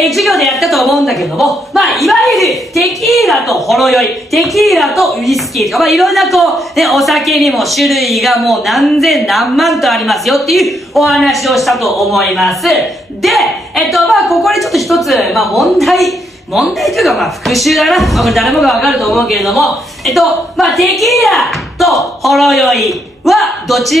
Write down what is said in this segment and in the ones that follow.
えー授業でやったと思うんだけども、まあ、いわゆる、テキーラとほろ酔い、テキーラとウイスキーとか、まあ、いろんなこう、ね、お酒にも種類がもう何千何万とありますよっていうお話をしたと思います。で、えっと、まあ、ここでちょっと一つ、まあ、問題、問題というか、まあ、復習だな。まあ、これ誰もがわかると思うけれども、えっと、まあ、テキーラとほろ酔いは、どち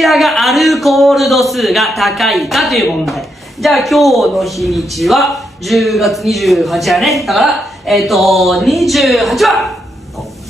らがアルコール度数が高いかという問題。じゃあ、今日の日にちは、10月28やね。だから、えっと、28番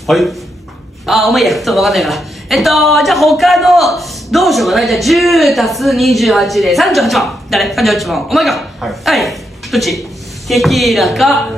はいあ、お前や、ちょっとわかんないから。えっと、じゃあ他の、どうしようかな。じゃあ10足す28で38番。誰 ?38 番。お前か。はいはい。どっち？テキーラか、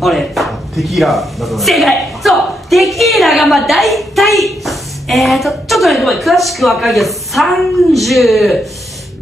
俺。テキーラだと正解そうテキーラがまあ大体えーとちょっとねごめん詳しく分かるけど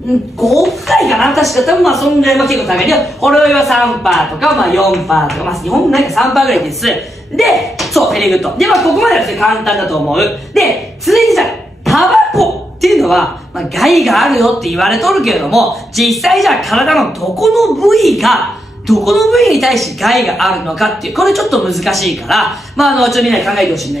35くらいかな。確か多分まあそんぐらいは結構高い。でほろ酔いは3パーとかまあ4パーとかまあ4なんか3パーぐらいですでそう very good でまあここまでは普通簡単だと思う。で続いてじゃタバコっていうのは、まあ、害があるよって言われとるけれども、実際じゃあ体のどこの部位が、どこの部位に対して害があるのかっていう、これちょっと難しいから、まあ、あの、ちょっとみんなで考えてほしいんだ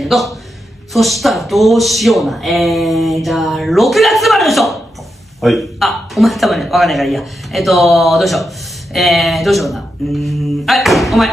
けど、そしたらどうしような。えー、じゃあ、6月はいあ、お前多分ね、わかんないからいいや。えっと、どうしよう。えー、どうしようかな。うーん、はい、お前。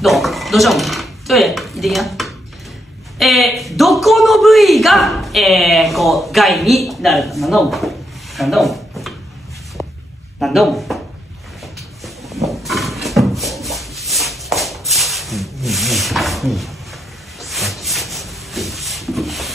どう？どうしようちょい、行ってきな。えー、どこの部位が、えー、こう、害になるか。なんだお前。なんだお前。なんだお前。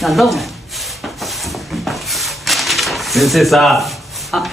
なんだお前。先生さあ、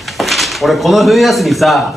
俺この冬休みさ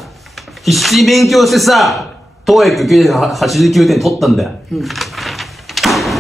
必死に勉強してさ TOEIC89 点取ったんだよ、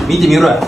見てみろよ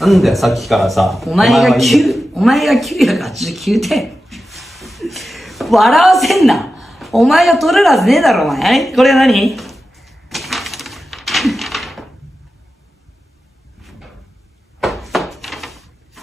なんだよさっきからさお前がはいい9、お前が989点。笑わせんな。お前が取れるはずねえだろ、お前。はいこれは何？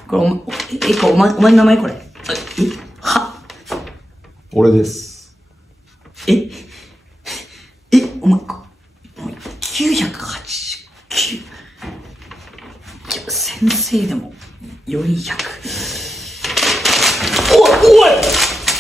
これお前、え、これお前、お前の名前これ。え、は俺ですええ、お前、こお前989。いや、先生でも400。おいおい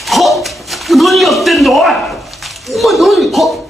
は何やってんだおいお前何は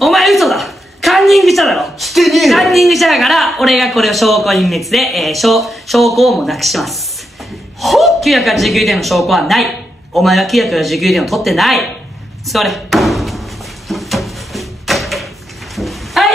お前嘘だカンニングしただろしてねえカンニングしたから、俺がこれを証拠隠滅で、えー、証、証拠をもなくします。は989点の証拠はない。お前は989点を取ってない。座れ。は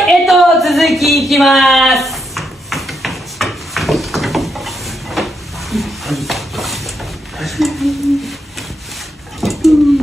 い、えっ、と、続きいきまーす。